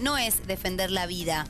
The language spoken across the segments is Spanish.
no es defender la vida.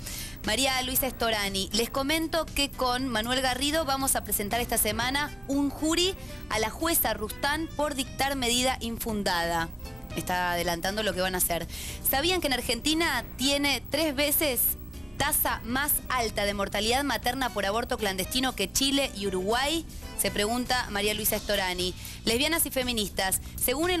María Luisa Storani, les comento que con Manuel Garrido vamos a presentar esta semana un jury a la jueza Rustán por dictar medida infundada. Está adelantando lo que van a hacer. ¿Sabían que en Argentina tiene tres veces tasa más alta de mortalidad materna por aborto clandestino que Chile y Uruguay? Se pregunta María Luisa Storani. Lesbianas y feministas. Según el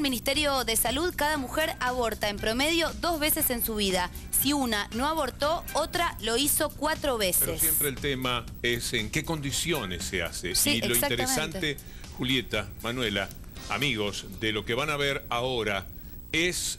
Ministerio de Salud, cada mujer aborta en promedio dos veces en su vida. Si una no abortó, otra lo hizo cuatro veces. Pero siempre el tema es en qué condiciones se hace. Sí, y lo interesante, Julieta, Manuela, amigos, de lo que van a ver ahora es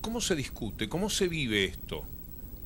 cómo se discute, cómo se vive esto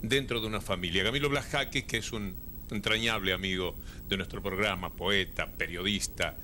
dentro de una familia. Camilo Blas que es un entrañable amigo de nuestro programa, poeta, periodista,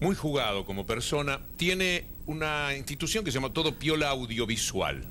muy jugado como persona, tiene una institución que se llama Todo Piola Audiovisual.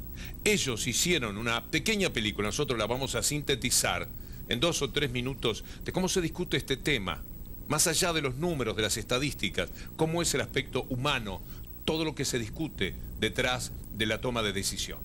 Ellos hicieron una pequeña película, nosotros la vamos a sintetizar en dos o tres minutos de cómo se discute este tema, más allá de los números, de las estadísticas, cómo es el aspecto humano, todo lo que se discute detrás de la toma de decisión.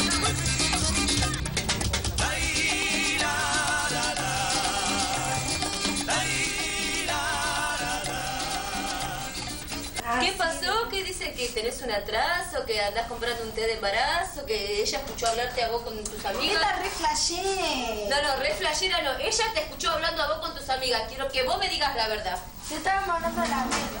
Atraso? ¿Que andás comprando un té de embarazo? ¿Que ella escuchó hablarte a vos con tus amigas? Esta re flashé. No, no, re flashera no. Ella te escuchó hablando a vos con tus amigas. Quiero que vos me digas la verdad. Te estábamos hablando de la Melo.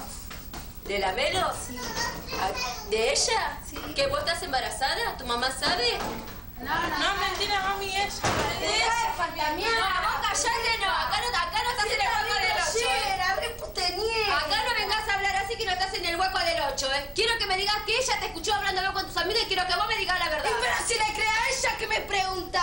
¿De la Melo? Sí. Ah, ¿De ella? Sí. ¿Que vos estás embarazada? ¿Tu mamá sabe? No, no, No, mentira, mami, es. ¿De ella? No, vos callate, no. Acá no, acá no estás en el hueco del 8. Flashé, la re. Acá no vengas a hablar así que no estás en el hueco del 8, ¿eh? Quiero que me digas que a vos con tus amigas y quiero que vos me digas la verdad. Y pero si le cree a ella que me pregunta.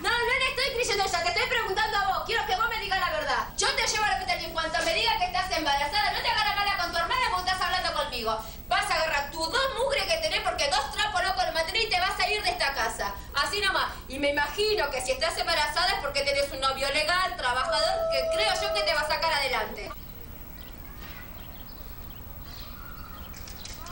No, no le estoy creyendo a ella, te estoy preguntando a vos. Quiero que vos me digas la verdad. Yo te llevo a la pita y en cuanto me digas que estás embarazada, no te hagas la mala con tu hermana porque estás hablando conmigo. Vas a agarrar tus dos mugres que tenés porque dos trapos locos lo mantenés y te vas a ir de esta casa. Así nomás. Y me imagino que si estás embarazada es porque tenés un novio legal, trabajador, que creo yo que te va a sacar adelante.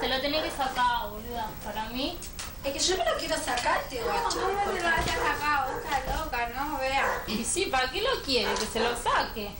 Te lo tenía que sacar, boluda. Para mí. Es que yo me lo quiero sacarte, guacho. No te lo hayas sacado, está loca, no vea. Y sí, ¿para qué lo quiere? Que se lo saque.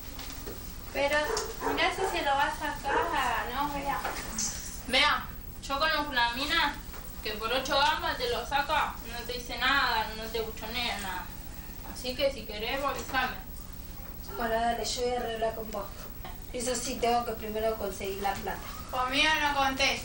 Pero mirá si se lo va a sacar, no vea. Vea, yo conozco una mina que por 8 gambas te lo saca, no te dice nada, no te buchonea nada. Así que si querés, avísame. Bueno, dale, yo voy a arreglar con vos. Eso sí, tengo que primero conseguir la plata. Conmigo no contés.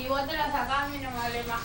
Si vos te lo sacás, a no me más.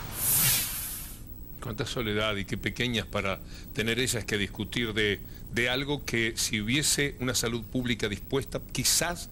Cuánta soledad y qué pequeñas para tener ellas que discutir de, de algo que si hubiese una salud pública dispuesta, quizás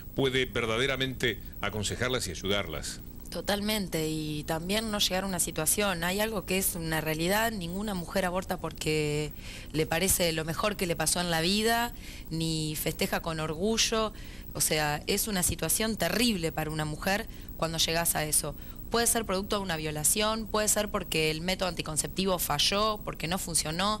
puede verdaderamente aconsejarlas y ayudarlas. Totalmente, y también no llegar a una situación. Hay algo que es una realidad, ninguna mujer aborta porque le parece lo mejor que le pasó en la vida, ni festeja con orgullo. O sea, es una situación terrible para una mujer cuando llegas a eso. Puede ser producto de una violación, puede ser porque el método anticonceptivo falló, porque no funcionó,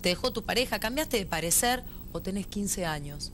te dejó tu pareja, cambiaste de parecer o tenés 15 años.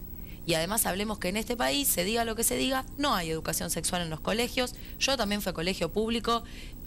Y además hablemos que en este país, se diga lo que se diga, no hay educación sexual en los colegios. Yo también fui a colegio público,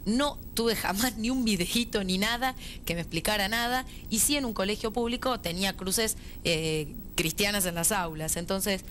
no tuve jamás ni un videíto ni nada que me explicara nada. Y sí en un colegio público tenía cruces eh, cristianas en las aulas. Entonces,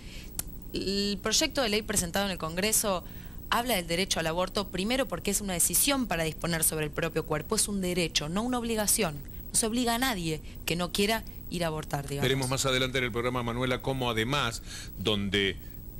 el proyecto de ley presentado en el Congreso habla del derecho al aborto, primero porque es una decisión para disponer sobre el propio cuerpo, es un derecho, no una obligación. No se obliga a nadie que no quiera ir a abortar, digamos. Veremos más adelante en el programa, Manuela, cómo además, donde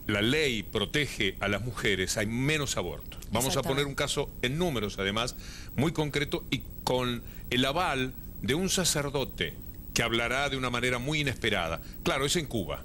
la ley protege a las mujeres, hay menos abortos. Vamos a poner un caso en números, además, muy concreto y con el aval de un sacerdote que hablará de una manera muy inesperada. Claro, es en Cuba.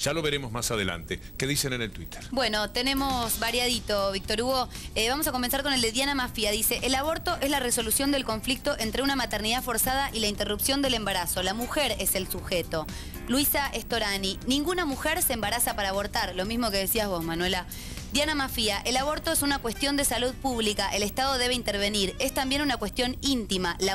Ya lo veremos más adelante. ¿Qué dicen en el Twitter? Bueno, tenemos variadito, Víctor Hugo. Eh, vamos a comenzar con el de Diana Mafia. Dice, el aborto es la resolución del conflicto entre una maternidad forzada y la interrupción del embarazo. La mujer es el sujeto. Luisa Estorani, ninguna mujer se embaraza para abortar, lo mismo que decías vos, Manuela. Diana Mafía, el aborto es una cuestión de salud pública, el Estado debe intervenir, es también una cuestión íntima, la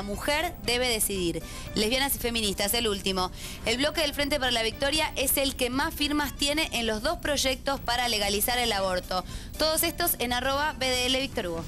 mujer debe decidir. Lesbianas y feministas, el último. El bloque del Frente para la Victoria es el que más firmas tiene en los dos proyectos para legalizar el aborto. Todos estos en arroba BDL Víctor Hugo.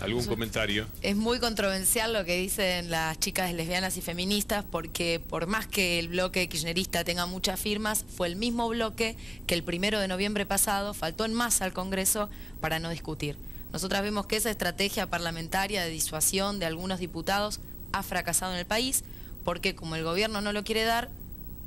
¿Algún comentario? Es muy controversial lo que dicen las chicas lesbianas y feministas porque por más que el bloque kirchnerista tenga muchas firmas, fue el mismo bloque que el primero de noviembre pasado faltó en masa al Congreso para no discutir. Nosotras vemos que esa estrategia parlamentaria de disuasión de algunos diputados ha fracasado en el país porque como el gobierno no lo quiere dar,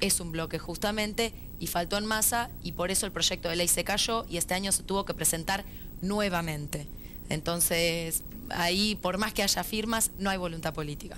es un bloque justamente y faltó en masa y por eso el proyecto de ley se cayó y este año se tuvo que presentar nuevamente. Entonces, ahí, por más que haya firmas, no hay voluntad política.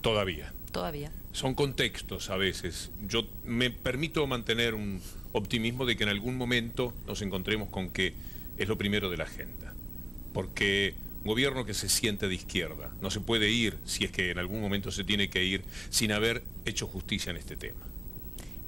Todavía. Todavía. Son contextos a veces. Yo me permito mantener un optimismo de que en algún momento nos encontremos con que es lo primero de la agenda. Porque un gobierno que se siente de izquierda no se puede ir, si es que en algún momento se tiene que ir, sin haber hecho justicia en este tema.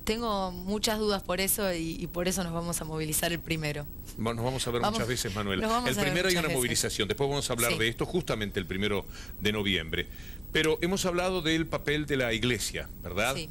Tengo muchas dudas por eso y, por eso nos vamos a movilizar el primero. Nos vamos a ver muchas veces, Manuel. El primero hay una movilización, después vamos a hablar de esto justamente el primero de noviembre. Pero hemos hablado del papel de la iglesia, ¿verdad? Sí.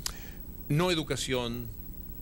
No educación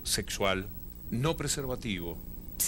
sexual, no preservativo,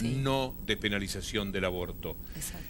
no despenalización del aborto.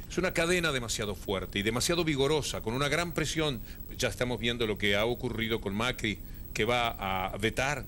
Es una cadena demasiado fuerte y demasiado vigorosa, con una gran presión. Ya estamos viendo lo que ha ocurrido con Macri, que va a vetar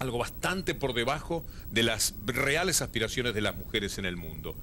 algo bastante por debajo de las reales aspiraciones de las mujeres en el mundo.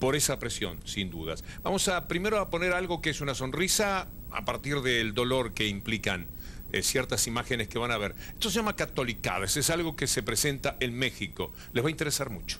Por esa presión, sin dudas. Vamos a primero a poner algo que es una sonrisa a partir del dolor que implican eh, ciertas imágenes que van a ver. Esto se llama catolicades, es algo que se presenta en México. Les va a interesar mucho.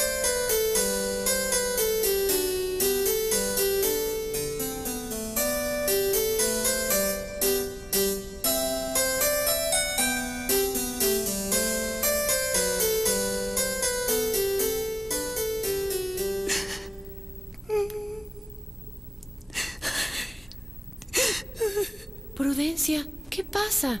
Pasa?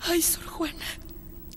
Ay, Sor Juana,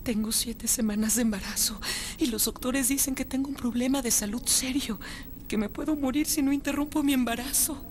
tengo siete semanas de embarazo y los doctores dicen que tengo un problema de salud serio, que me puedo morir si no interrumpo mi embarazo.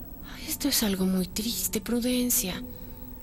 Esto es algo muy triste, Prudencia.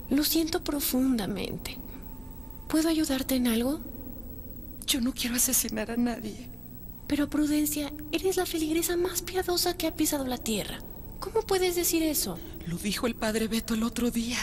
Lo siento profundamente. ¿Puedo ayudarte en algo? Yo no quiero asesinar a nadie. Pero Prudencia, eres la feligresa más piadosa que ha pisado la tierra. ¿Cómo puedes decir eso? Lo dijo el padre Beto el otro día.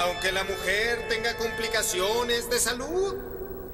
Aunque la mujer tenga complicaciones de salud,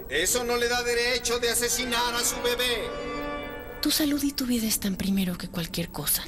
eso no le da derecho de asesinar a su bebé. Tu salud y tu vida están primero que cualquier cosa.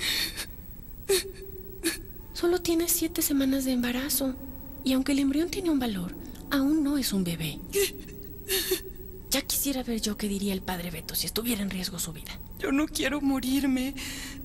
Solo tienes siete semanas de embarazo. Y aunque el embrión tiene un valor, aún no es un bebé. Ya quisiera ver yo qué diría el padre Beto si estuviera en riesgo su vida. Yo no quiero morirme.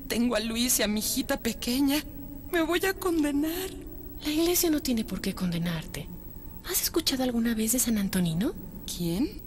Tengo a Luis y a mi hijita pequeña. Me voy a condenar. La iglesia no tiene por qué condenarte. ¿Has escuchado alguna vez de San Antonino? ¿Quién?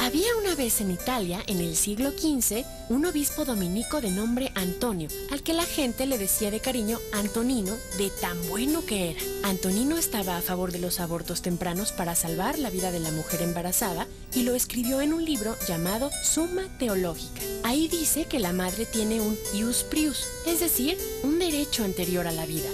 Había una vez en Italia, en el siglo XV, un obispo dominico de nombre Antonio, al que la gente le decía de cariño Antonino, de tan bueno que era. Antonino estaba a favor de los abortos tempranos para salvar la vida de la mujer embarazada y lo escribió en un libro llamado Suma Teológica. Ahí dice que la madre tiene un ius prius, es decir, un derecho anterior a la vida.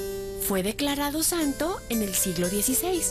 Fue declarado santo en el siglo XVI.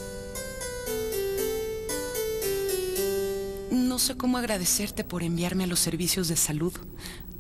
No sé cómo agradecerte por enviarme a los servicios de salud.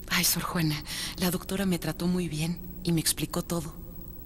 Ay, Sor Juana, la doctora me trató muy bien y me explicó todo.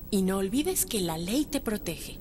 Y no olvides que la ley te protege.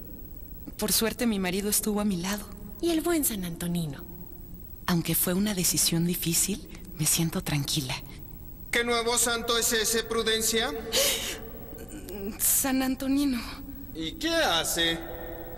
Por suerte mi marido estuvo a mi lado. Y el buen San Antonino. Aunque fue una decisión difícil, me siento tranquila. ¿Qué nuevo santo es ese, Prudencia? San Antonino. ¿Y qué hace?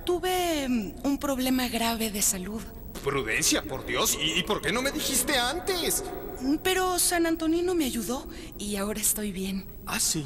Tuve mm, un problema grave de salud. Prudencia, por Dios. ¿Y por qué no me dijiste antes? Mm, pero San Antonino me ayudó y ahora estoy bien. ¿Ah, sí?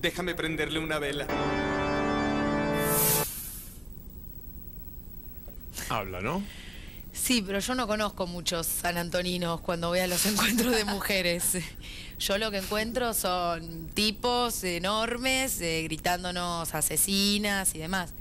Déjame prenderle una vela. Habla, ¿no? Sí, pero yo no conozco muchos San Antoninos cuando voy a los encuentros de mujeres. Yo lo que encuentro son tipos enormes eh, gritándonos asesinas y demás.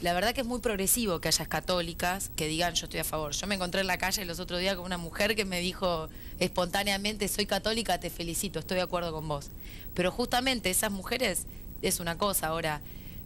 la verdad que es muy progresivo que hayas católicas que digan yo estoy a favor. Yo me encontré en la calle los otros días con una mujer que me dijo espontáneamente soy católica, te felicito, estoy de acuerdo con vos. Pero justamente esas mujeres es una cosa. Ahora,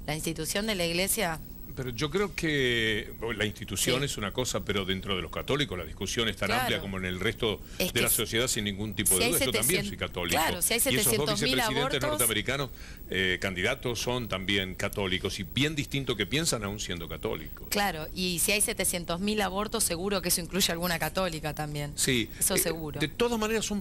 la institución de la iglesia pero yo creo que la institución es una cosa, pero dentro de los católicos la discusión es tan amplia como en el resto de la sociedad sin ningún tipo de duda. Yo también soy católico. Claro, si hay y esos dos vicepresidentes norteamericanos eh, candidatos son también católicos y bien distinto que piensan aún siendo católicos. Claro, y si hay 700.000 abortos, seguro que eso incluye alguna católica también. Sí. Eso eh, seguro. De todas maneras son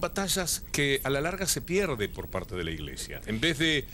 batallas que a la larga se pierde por parte de la iglesia. En vez de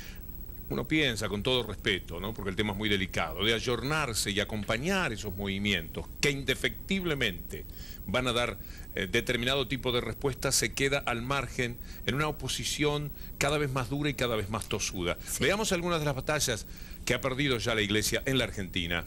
uno piensa con todo respeto, ¿no? porque el tema es muy delicado, de ayornarse y acompañar esos movimientos que indefectiblemente van a dar eh, determinado tipo de respuesta, se queda al margen en una oposición cada vez más dura y cada vez más tosuda. Veamos algunas de las batallas que ha perdido ya la Iglesia en la Argentina.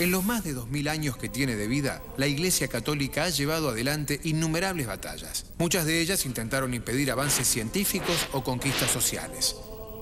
En los más de 2.000 años que tiene de vida, la Iglesia Católica ha llevado adelante innumerables batallas. Muchas de ellas intentaron impedir avances científicos o conquistas sociales.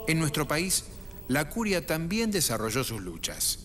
En nuestro país, la curia también desarrolló sus luchas.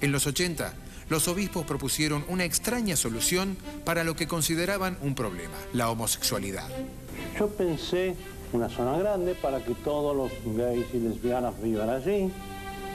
En los 80, los obispos propusieron una extraña solución para lo que consideraban un problema, la homosexualidad. Yo pensé una zona grande para que todos los gays y lesbianas vivan allí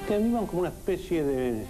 que vivan como una especie de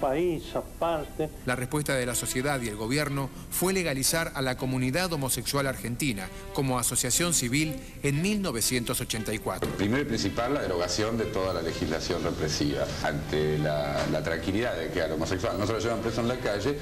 país aparte. La respuesta de la sociedad y el gobierno fue legalizar a la comunidad homosexual argentina como asociación civil en 1984. Primero y principal, la derogación de toda la legislación represiva. Ante la, tranquilidad de que al homosexual no se lo llevan preso en la calle,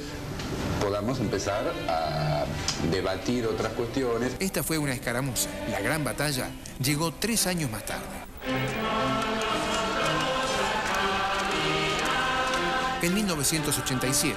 podamos empezar a debatir otras cuestiones. Esta fue una escaramuza. La gran batalla llegó tres años más tarde. En 1987,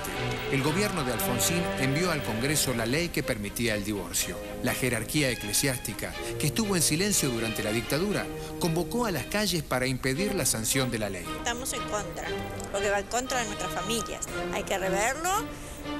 el gobierno de Alfonsín envió al Congreso la ley que permitía el divorcio. La jerarquía eclesiástica, que estuvo en silencio durante la dictadura, convocó a las calles para impedir la sanción de la ley. Estamos en contra, porque va en contra de nuestras familias. Hay que reverlo,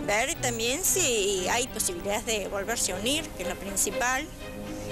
ver también si hay posibilidades de volverse a unir, que es lo principal,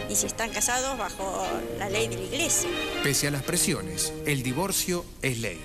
y si están casados bajo la ley de la iglesia. Pese a las presiones, el divorcio es ley.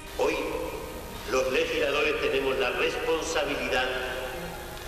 Los legisladores tenemos la responsabilidad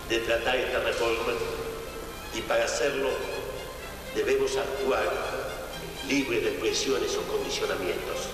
de tratar esta reforma y para hacerlo debemos actuar libres de presiones o condicionamientos.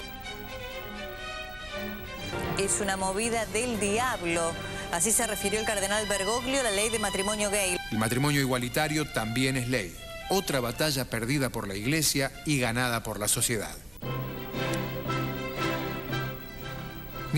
Es una movida del diablo. Así se refirió el cardenal Bergoglio a la ley de matrimonio gay. El matrimonio igualitario también es ley. Otra batalla perdida por la iglesia y ganada por la sociedad.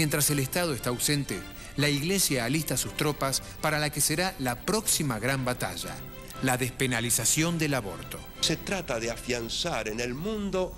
Mientras el Estado está ausente, la Iglesia alista sus tropas para la que será la próxima gran batalla, la despenalización del aborto. Se trata de afianzar en el mundo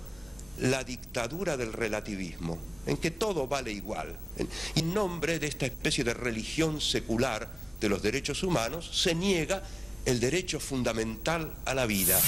la dictadura del relativismo, en que todo vale igual. En nombre de esta especie de religión secular de los derechos humanos, se niega el derecho fundamental a la vida.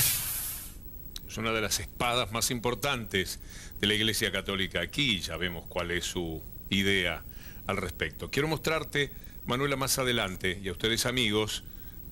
Es una de las espadas más importantes de la Iglesia Católica aquí, ya vemos cuál es su idea al respecto. Quiero mostrarte, Manuela, más adelante, y a ustedes amigos,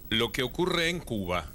lo que ocurre en Cuba,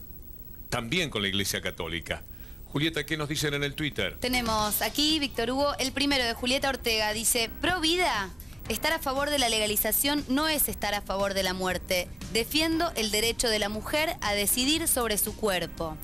también con la Iglesia Católica. Julieta, ¿qué nos dicen en el Twitter? Tenemos aquí, Víctor Hugo, el primero de Julieta Ortega, dice, pro vida, estar a favor de la legalización no es estar a favor de la muerte. Defiendo el derecho de la mujer a decidir sobre su cuerpo.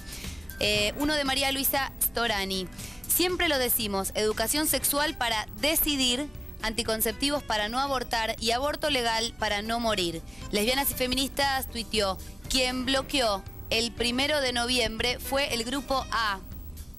Eh, uno de María Luisa Storani. Siempre lo decimos, educación sexual para decidir anticonceptivos para no abortar y aborto legal para no morir. Lesbianas y feministas tuiteó, quien bloqueó el primero de noviembre fue el grupo A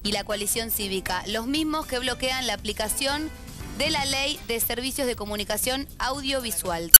y la coalición cívica, los mismos que bloquean la aplicación de la ley de servicios de comunicación audiovisual.